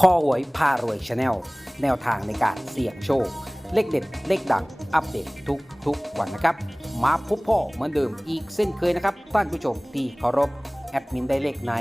คอหวยพารวยชาแนลแนวทางในการเสี่ยงโชค เลขเด็ด เลขดัง อัปเดตทุกทุกวันนะครับ มาพบพ่อเหมือนเดิมอีกเส้นเคยนะครับท่านผู้ชมที่เคารพแอดมินได้เลขไหน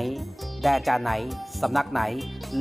ได้อาจารย์ไหน สำนักไหน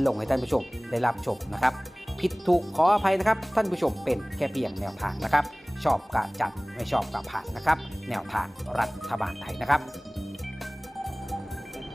ลงให้ท่านผู้ชมได้รับชมนะครับ ผิดถูกขออภัยนะครับ ท่านผู้ชมเป็นแค่เพียงแนวทางนะครับ ชอบกะจัดไม่ชอบกะผ่านนะครับ แนวทางรัฐบาลไทยนะครับ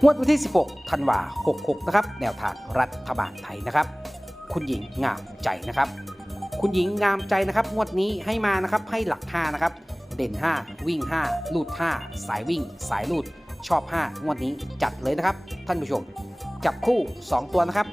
งวดวันที่ 16 ธันวา 66 นะครับ แนวทางรัฐบาลไทยนะครับ คุณหญิงงามใจนะครับ คุณหญิงงามใจนะครับ งวดนี้ให้มานะครับ ให้หลัก 5 นะครับ เด่น 5 วิ่ง 5 ลูด 5 สายวิ่ง สายลูด ชอบ 5 งวดนี้จัดเลยนะครับ ท่านผู้ชม จับคู่ 2 ตัวนะครับ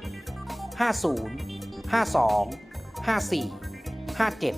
50 52 54 57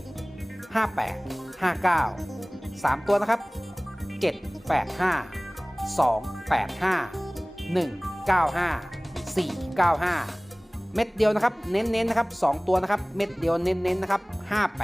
58 59 3 ตัวนะครับ 785 285 195 495 เม็ดเดียวนะครับ เน้นๆนะครับ 2 ตัวนะครับ เม็ดเดียวเน้นๆนะครับ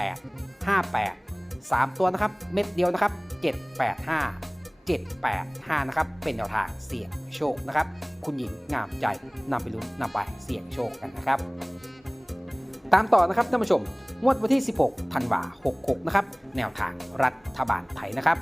58 58 3 ตัวนะครับ เม็ดเดียวนะครับ 785 785 นะครับ เป็นแนวทางเสี่ยงโชคนะครับ คุณหญิงงามใจนำไปลุ้นนำไปเสี่ยงโชคกันนะครับ ตามต่อนะครับท่านผู้ชมงวดวันที่ 16ธันวา66 นะครับ แนวทางรัฐบาลไทยนะครับ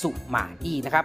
สุมาอี้นะครับ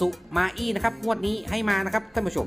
สุมาอี้นะครับงวดนี้ให้มานะครับท่านผู้ชม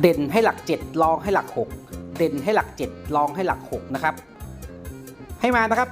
เด่นให้หลัก 7 ลองให้หลัก 6 เด่นให้หลัก 7 ลองให้หลัก 6 นะครับ ให้มานะครับ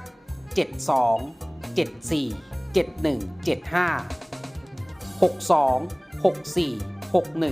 72 74 71 75 62 64 61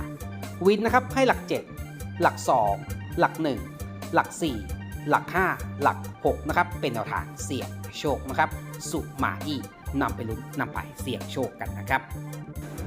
65 วินนะครับให้หลัก 7 หลัก 2 หลัก 1 หลัก 4 หลัก 5 หลัก 6 นะครับ เป็นแนวทางเสี่ยงโชคนะครับ สุมาอี้ นำไปลุ้นนำไปเสี่ยงโชคกันนะครับ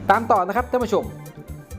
ตามต่อนะครับท่านผู้ชม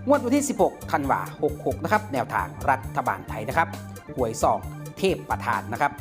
งวดวันที่ 16 ธันวา66 นะครับ แนวทางรัฐบาลไทยนะครับ หวยซองเทพประธานนะครับ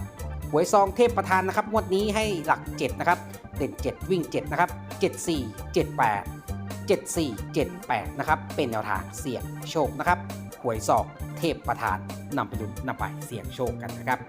หวยซองเทพประธานนะครับ งวดนี้ให้หลัก 7 นะครับ เด่น 7 วิ่ง 7 นะครับ 74 78 74 78 นะครับ เป็นแนวทางเสี่ยงโชคนะครับ หวยซองเทพประธานนำไปลุ้นนำไปเสี่ยงโชคกันนะครับ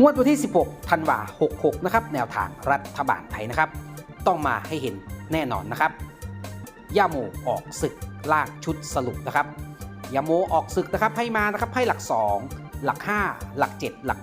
งวดวันที่ 16ธันวา66 นะครับ แนวทางรัฐบาลไทยนะครับ ต้องมาให้เห็นแน่นอนนะครับย่าโมออกศึกลางชุดสรุปนะครับย่าโมออกศึกนะครับให้มานะครับให้หลัก 2 หลัก 5 หลัก 7 หลัก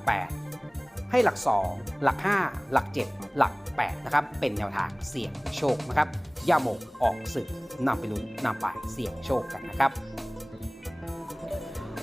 8 ให้หลัก 2 หลัก 5 หลัก 7 หลัก 8 นะครับ เป็นแนวทางเสี่ยงโชคนะครับย่าโมออกศึกนำไปลุ้นนำไปเสี่ยงโชคกันนะครับ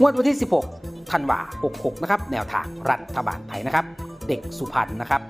งวดวันที่ 16 ธันวา66 นะครับ แนวทางรัฐบาลไทยนะครับ เด็กสุพรรณนะครับ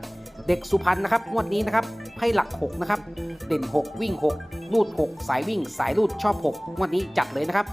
เด็กสุพรรณนะครับงวดนี้นะครับให้หลัก 6 นะครับ เด่น 6 วิ่ง 6 ลูด 6 สายวิ่ง สายลูดชอบ 6 งวดนี้จัดเลยนะครับ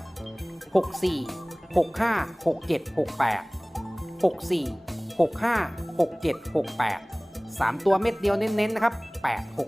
64 65 67 68 64 65 67 68 3 ตัวเม็ดเดียวเน้นๆนะครับ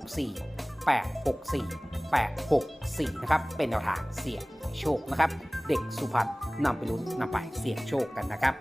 864 864 864 นะครับ เป็นแนวทางเสี่ยง โชคนะครับ เด็กสุพรรณนำไปลุ้นนำไปเสี่ยงโชคกันนะครับ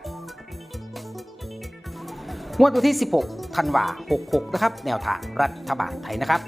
งวดวันที่ 16 ธันวา 66 นะครับ แนวทางรัฐบาลไทยนะครับ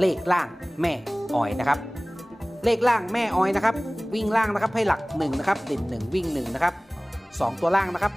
เลขล่างแม่อ้อยนะครับ เลขล่างแม่อ้อยนะครับ วิ่งล่างนะครับให้หลัก1นะครับเด่น1 วิ่ง1นะครับ2 ตัวล่างนะครับ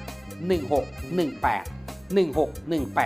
16 18 16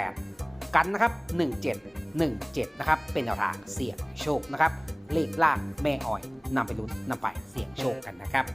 18 กันนะครับ 17 17 นะครับ เป็นแนวทางเสี่ยงโชคนะครับ เลขล่างแม่ออยนำไปลุ้นนำไปเสี่ยงโชคกันนะครับ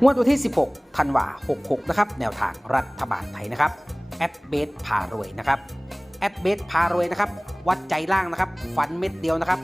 งวดวันที่ 16ธันวา66 นะครับ แนวทางรัฐบาลไทยนะครับ แอดเบสพารวยนะครับ แอดเบสพารวยนะครับ วัดใจล่างนะครับฟันเม็ดเดียวนะครับ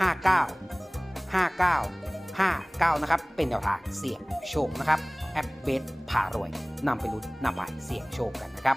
59 59 59 นะครับ เป็นแนวทางเสี่ยงโชคนะครับ แอดเบสพารวยนำไปลุ้นนำไปเสี่ยงโชคกันนะครับ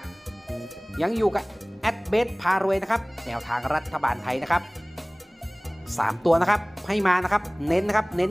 ยังอยู่กับแอดเบสพารวยนะครับ แนวทางรัฐบาลไทยนะครับ 3 ตัวนะครับ ให้มานะครับ เน้นนะครับ เน้น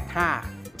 785 795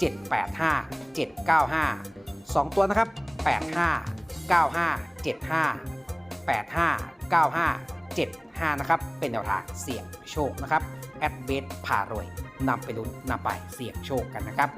785 795 2 ตัวนะครับ 85 95 75 85 95 75 นะครับ เป็นแนวทางเสี่ยงโชคนะครับ แอดเบสพารวยนำไปลุ้นนำไปเสี่ยงโชคกันนะครับ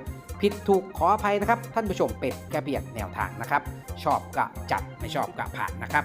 ผิดถูกขออภัยนะครับ ท่านผู้ชมเป็นแค่เพียงแนวทางนะครับ ชอบก็จัดไม่ชอบก็ผ่านนะครับ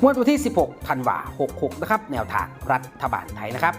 งวดวันที่ 16ธันวา66 นะครับ แนวทางรัฐบาลไทยนะครับ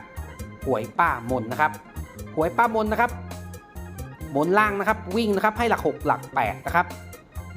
หวยป้ามนนะครับหวยป้ามนนะครับ บนล่างนะครับ วิ่งนะครับให้หลัก 6 หลัก 8 นะครับ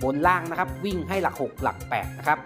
บนล่างนะครับ วิ่งให้หลัก 6 หลัก 8 นะครับ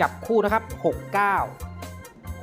จับคู่นะครับ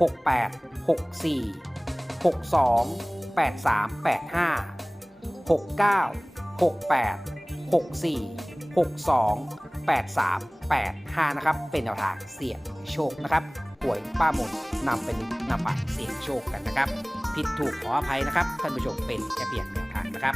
69 68 64 62 83 85 69 68 64 62 83 85 นะครับ เป็นแนวทางเสี่ยงโชคนะครับป่วยป้ามนนำไปนำไปเสี่ยงโชคกันนะครับ ผิดถูกขออภัยนะครับท่านผู้ชมเป็นแค่เพียงแนวทางนะครับ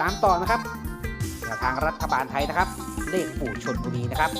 ตามต่อนะครับแนวทางรัฐบาลไทยนะครับ เลขปู่ชนบุรีนะครับ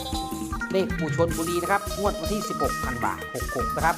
เลขปู่ชนบุรีนะครับงวดวันที่ 16ธันวาคม66 นะครับ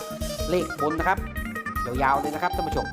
เลขบนนะครับยาวๆเลยนะครับท่านผู้ชม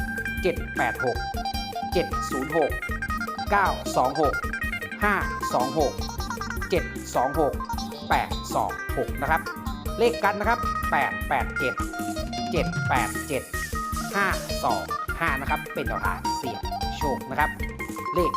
786 706 926 526 726 826 นะครับ เลขกันนะครับ 887 787 525 นะครับ เป็นแนวทางเสี่ยงโชคนะครับ เลข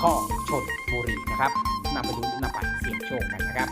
พ่อชนบุรีนะครับนำไปลุ้นนำไปเสี่ยงโชคกันนะครับ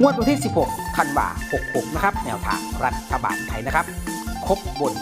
งวดวันที่ 16ธันวา66 นะครับ แนวทางรัฐบาลไทยนะครับ ครบบน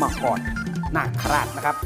มังกรนาคราชนะครับ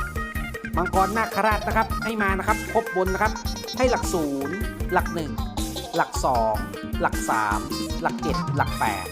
มังกรนาคราชนะครับ ให้มานะครับครบบนนะครับ ให้หลักศูนย์หลักหนึ่งหลักสองหลักสามหลักเจ็ดหลักแปด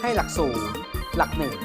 ให้หลักศูนย์หลักหนึ่ง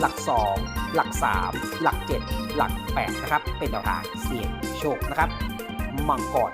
หลักสองหลักสามหลักเจ็ดหลักแปดนะครับ เป็นแนวทางเสี่ยงโชคนะครับมังกร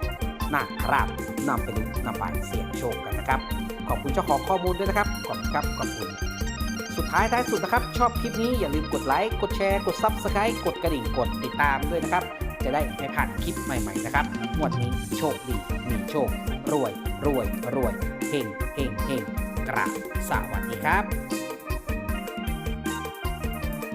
นาคราชนำไปลุ้นนำไปเสี่ยงโชคกันนะครับ ขอบคุณเจ้าของข้อมูลด้วยนะครับ ขอบคุณครับขอบคุณ สุดท้ายท้ายสุดนะครับ ชอบคลิปนี้อย่าลืมกดไลค์ กดแชร์ กด Subscribe กดกระดิ่ง กดติดตามด้วยนะครับ จะได้ไม่พลาดคลิปใหม่ๆนะครับงวดนี้โชคดีมีโชค รวย รวย รวยเฮงเฮงเฮงกราบสวัสดีครับ